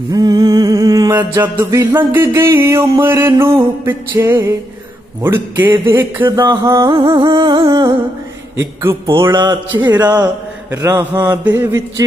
ਮੈਂ ਜਦ ਵੀ ਲੰਘ ਗਈ ਉਮਰ ਨੂੰ ਪਿੱਛੇ, ਮੁੜ ਕੇ ਵੇਖਦਾ ਹਾਂ। ਇੱਕ ਪੋਲਾ ਚਿਹਰਾ ਰਾਹਾਂ ਦੇ ਵਿੱਚ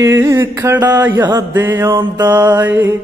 ਖੜਾ ਯਾਦ ਆਉਂਦਾ ਏ।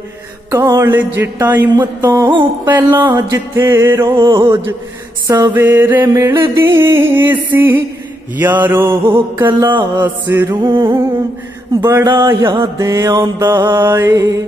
ਕਾਲਜ ਟਾਈਮ ਤੋਂ ਪਹਿਲਾਂ ਜਿੱਥੇ ਰੋਜ਼ ਸਵੇਰੇ ਮਿਲਦੀ ਸੀ, ਯਾਰੋ ਕਲਾਸ ਰੂਮ ਬੜਾ ਯਾਦ ਆਉਂਦਾ ਏ।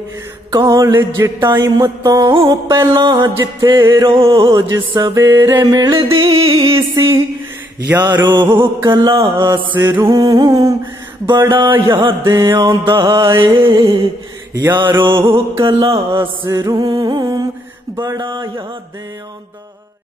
ਕਾਲਜ ਟਾਈਮ ਤੋਂ ਪਹਿਲਾਂ ਜਿੱਥੇ ਰੋਜ਼ ਸਵੇਰੇ ਮਿਲਦੀ ਸੀ, ਯਾਰੋ ਕਲਾਸ ਰੂਮ ਬੜਾ ਯਾਦ ਆਉਂਦਾ ਏ। ਯਾਰੋ ਕਲਾਸ ਰੂਮ ਬੜਾ ਯਾਦ ਆਉਂਦਾ